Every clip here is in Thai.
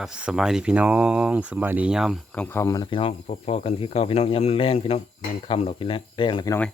ครับสบายดีพี่น้องสบายดียามคำคำนะพี่น้องพบพอกันที่เก้าพี่น้องยามแรงพี่น้องแมนคำดอกพี่แรงแรงนะพี่น้องไง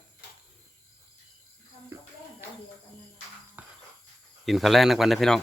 กินข้าวแรงนักวันนะพี่น้อง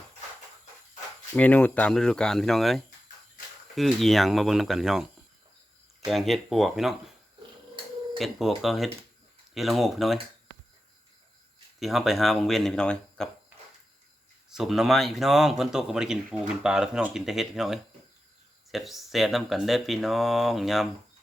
เมนูตามฤดูกาลพี่น้องเอ้ยคืออีหยังมาเบิ่งน้ำกันพี่น้อง แกงเห็ดปวกพี่น้องเห็ดปวกก็เห็ดเห็ดละโงกพี่น้องเอ้ยที่เฮาไปหาบงเวียนนี่พี่น้องเอ้ยกับ สมหน้ำไม้พี่น้องฝนตกก็ไม่ได้กินปูกินปลาแล้วพี่น้องกินแต่เห็ดพี่น้องเอ้ยแซ่บแซ่บน้ำกันได้อพี่น้องย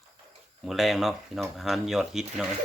ำหมูแรงเนาะพี่น้องอาหารยอดฮิตพี่น้องเอ้ย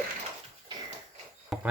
ออกไป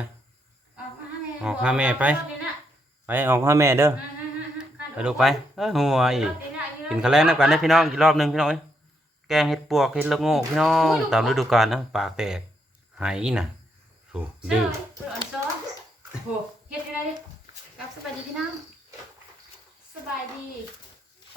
ออกพาแม่ไป ไปออกพ่อแม่เด้อไปลูกไปเอ้ยหัวอีกกินข้าวแรงน้ำกันได้อพี่น้องอีกรอบหนึงพี่น้องเอ้ยแกงเห็ดปวกเห็ดละโงกพี่น้องตามฤดูกาลนะปากแตกหายน่ะโอ้ดื้อโหเฮ็ดได้เลยกับสบายดีพี่น้องส บายดี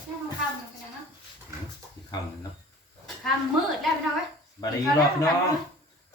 แม่ทองคำเป็นยังไงคำเนาะคำมืดแล้วพี่น้องเว้ยบาดอีกรอบพี่น้อง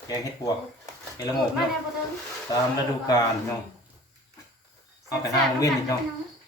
แกงเห็ดปวกเห็ดละโงกมาเนาะแน่บ่เติมตามฤดูกาลพี่น้องเอาไปห้างเว้นนี่เนาะ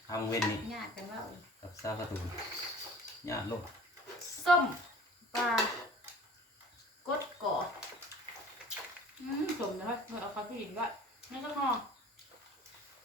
ทางเว้นนี่ญาติกันว่ากับซากระตูนญาติลูกส้มปลากดก่ออืมสมนะเว้ยเอาข้าวผู้หญิงด้วยนี่ก็พอ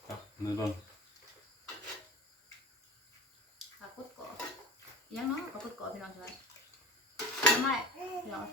ครับมือเบิ่ง ข้าวกดก่อ ยังเนาะข้าวกดก่อพี่น้องใช่ไหมทำไมพี่น้อง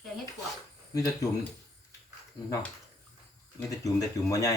แกงเห็ดปวกนี่จะจุ่มนี่เนาะนี่จะจุ่มแต่จุ่มบ่ใหญ่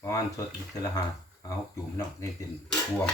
ประมาณสดอีกเทอละหาหาหกจุ่มเนาะนี่เป็นพวง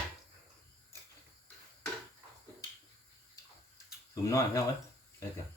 จุ่มน้อยพี่น้องเอ้ยได้เถอะ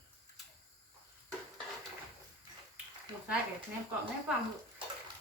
ลูกชายเด็กแนมกล่องแนมฟังอยู่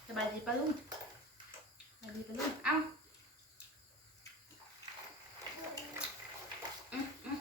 สบายดีปะลุงสบายดีปะลุงเอ้าอืมอืม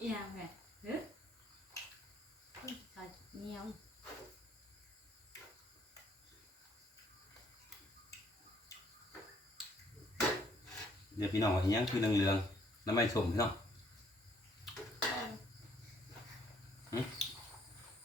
อีหยังไงเฮ้ยคนชาเหนียวเดี๋ยวพี่น้องว่าอีหยังคือเหลืองๆน้ำไม่สมพี่น้อง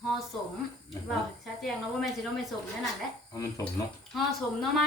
ห่อสมว่าชัด แจ้งแล้วว่าแม่สิต้องไม่สมแน่นอนเด้เพราะมันสมเนาะห่อสมเนาะไหม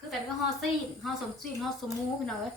คือกันก็ห่อซีนห่อสมซีนห่อสมหมูพี่น้องเอ้ย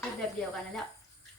เป็นแบบเดียวกันนั่นแหละ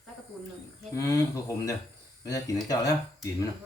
สักกระตูนหนึ่งเฮ็ดอืมคือผมเด้อไม่ได้กินให้เจ้าแล้วกินมันนะ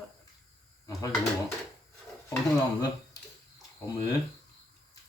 เอาเข้าอยู่หัวผมต้องลองด้วยผมมือ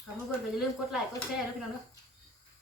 ขอบคุณเพื่อนอย่าลืมกดไลค์กดแชร์ด้วยพี่น้องเด้อ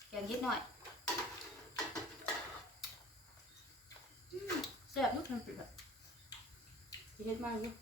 แกงเย็ดหน่อยอืมแซ่บอยุคทันปิดแบบสิเฮ็ดมากอยู่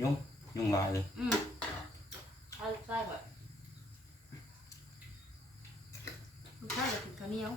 ยุ่ง ยุ่งลายเลยอืมเอาใส่บ่ลูกชายจะกินข้าวเหนียว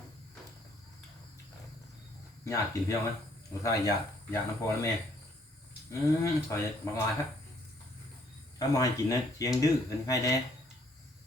ญาติกินเพียงไหมลูกชายอยากอยากน้ำพอแล้วแม่ อืมขออยมากลายครับถ้ามาให้กินนะเชียงดื้อเป็นไข้แน่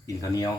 กินข้าวเหนียว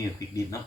มืออยู่พริกดิบเนาะ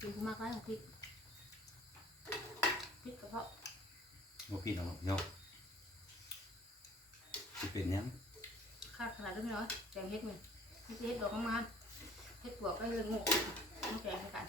กินกูมากไรของพริกพริกกระเพาะบ่ผิดหรอกเนาะสิเป็นหยังค่าขนาดด้วยพี่น้อยแกงเฮ็ดมึงเฮ็ดเฮ็ดดอกงามๆเฮ็ดปวกก็เลยงกน้ำแกงให้กัน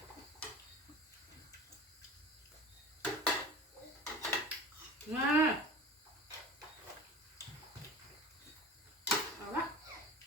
มาเอาละ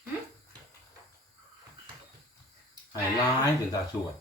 ไหายร้ายเป็นตาสวด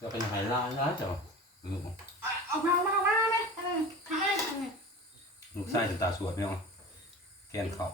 จะเป็นไหายร้ายร้ายจ้ะอืมเอามาเอามาเอามาเลยทำไมทำไมทำไมลูกชายเป็นตาสวดพี่น้องแกนเขา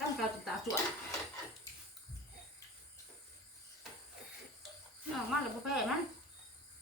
ตั้งกาติดตาสวยเอามาเลยพ่อแพ้มัน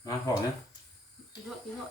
มาขอเนี่ยกินเถอะกินเถอะ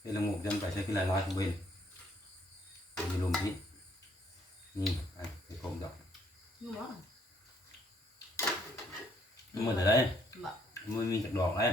เป็นละหมูจันไปใช้ที่ลายร้ายของเบนมีลมพิษนี่ไอ้เป็นผมดอกนี่ห มอมันเหมือนอะไรบ่มันมีจากดอกอะไร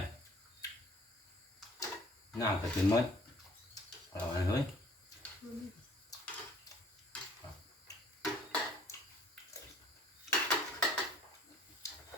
งามแต่เป็นมดเอาอันเฮ้ยอืม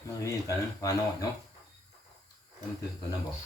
มันมีกันปลาน้อยเนาะมันถือตัวนั้นบอก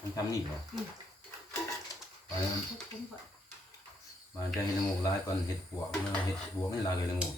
มันทำนี่บอกป ลาทุกคนก่อนมันจะเห็ดละงูร้ายก่อนเห็ดปวกมันเห็ดบวกไม่ลายเลยละงู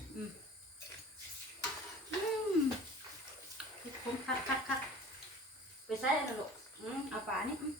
ทุกคนคักคักคักไปใส่อะไรลูกอืมเอาปลานี่อืม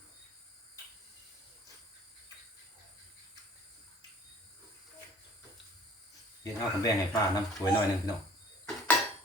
เห็ดเอาคำแบ่งให้ป้าน้ำสวยหน่อยหนึงพี่น้อง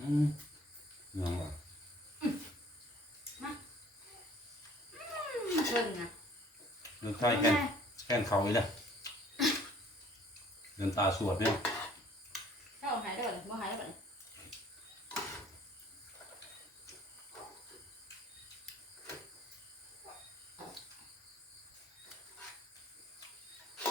อืมยังบอกเพิ่นนะเดินใช่แค่นแค่นเขาอีกแล้ว เดินตาสวดเนี่ยถ้าเอาหายได้ก่อนบ่หายได้ก่อน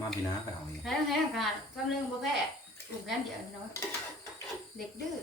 มาพี่น้าไปเอาอีกแห้งแห้งค่ะกำลังบ่แพ้กลุ่มกันเดี๋ยวน้อยเด็กดื้อ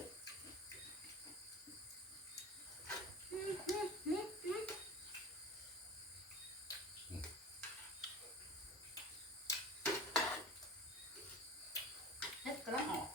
เฮ็ดกำลังออก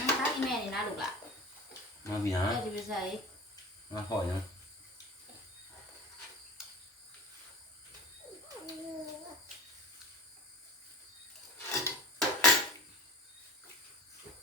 น้ำตาอี แม่นี่นะลูกล่ะมาพี่น้าเจ้าจะไปใส่มาพ่อยัง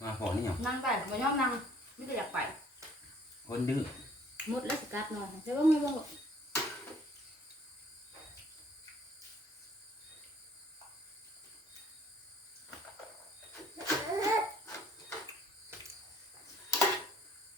มาพ่อนี่ยังนั่งไปบ่ยอมนั่งไม่ได้อยากไปคนดื้อหมดแล้วสกัดหน่อยเจ้าก็ไม่บอก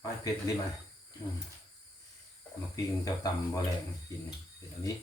ไป เผ็ดอันนี้ไปอืมมาพิงจะตำบอแรงกินเผ็ดอันนี้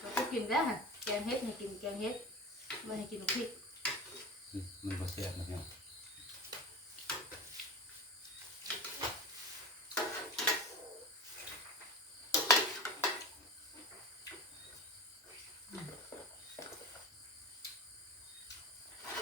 เราก็กินแล้ค่ะแกงเฮ็ดให้กินแกงเฮ็ดไม่ให้กินพริกมันก็แซ่บนะพี่น้อง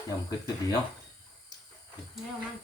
ยำขึ้นขึ้นดีเนาะแม่มัน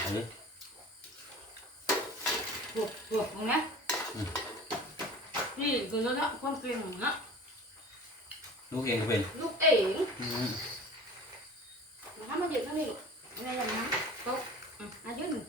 เอาเลย ปวดปวดตรงนี้นี่คือแล้วนะความเก่งนะลูกเองก็เป็นลูกเอ๋งอืมถ้ามันเด็ดเท่านี้ลูกแม่ยังนะโต๊ะอายุหนึ่ง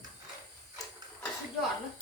สุดยอดเลย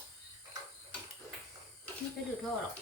นี่จะดื้อท่อหรอก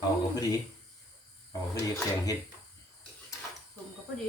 เอาก็พอดีเอาก็ พอดีแกงเห็ดผมก็พอดี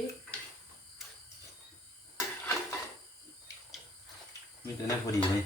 มีแต่นั้นพอดีเลย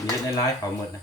มีเห็ดในร้ายเขาหมดนะ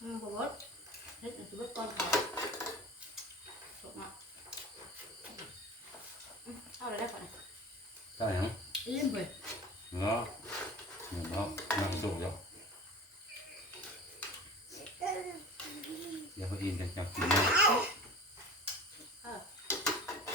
อืมผมว่าเฮ็ดจะเป็นก้อนเขาตกมาเอาอะไรได้ก่อนได้ยัง อิ่มเลยเนาะเนาะนั่งสูงแล้วเดี๋ยวเขาอดีจะจับกินนะ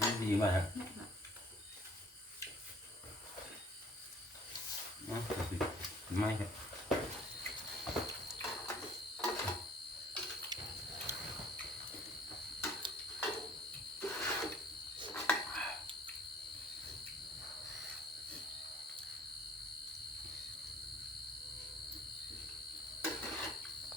นี่ดีมากฮะนะไม่ครับ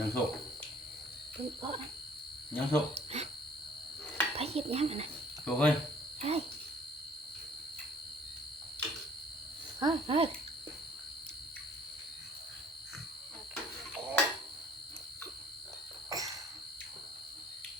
ยังโชคเป็นเพราะนะยังโชคไปเห็ดยังอะนะโชคเอ้ยเฮ้ยเฮ้ยเฮ้ย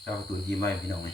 เจ้าตุนยิ้มไว้พี่น้องไหม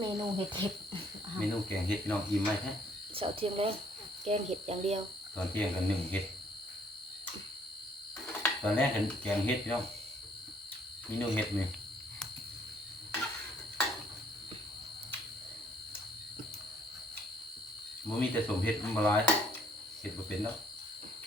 เมนูเห็ดเห็ดเมนูแกงเห็ดพี่น้องยิ้มไว้แท้เสาเทียมแรงแกงเห็ดอย่างเดียว ตอนเที่ยงกันหนึ่งเห็ด ตอนแรกเห็นแกงเห็ดพี่น้องเมนูเห็ดมีมันมีแต่สมเห็ดมันมาหลายเห็ดมาเป็นแล้ว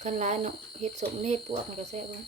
ขั้นร้ายเนาะเห็ดสมเห็ดปวกมันก็แซ่บเว้ย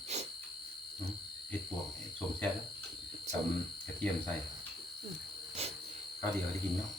เห็ดปวกเห็ดสมแซ่บแล้วทำกระเทียมใส่ข้าวเดียวได้กินเนาะ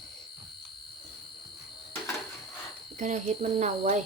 ก็เนี่ยเฮ็ดมันเน่าไว้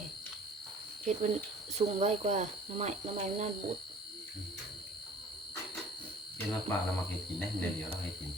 เฮ็ดมันสูงไว้กว่าน้ำไม้น้ำไม้มันน่าบูดเป็นมากปลาเรามาเห็ดกินได้เดี๋ยวเดี๋ยวเราเห็ดกิน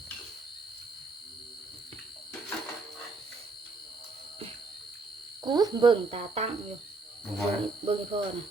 กูเบิ่งตาตั้งอยู่มึงพอเบิ่งนะเบิ่งพ่อนะ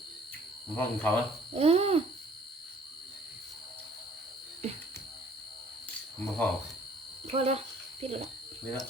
มึงพอกินเขาไหมเออมึงพอพอแล้วปิดแล้วไม่แล้ว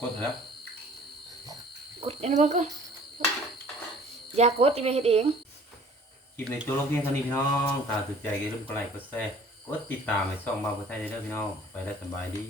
กดแล้วกดอันนี้มันก็อ ย่ากดที่ไม่เฮ็ดเอง คลิปในตัวลงเพียงเท่านี้พี่น้องถ้าถูกใจก็อย่าลืมกดไลค์กดแชร์กดติดตามให้ช่องเบาประเทศได้เด้อพี่น้อง ไปได้สบายดี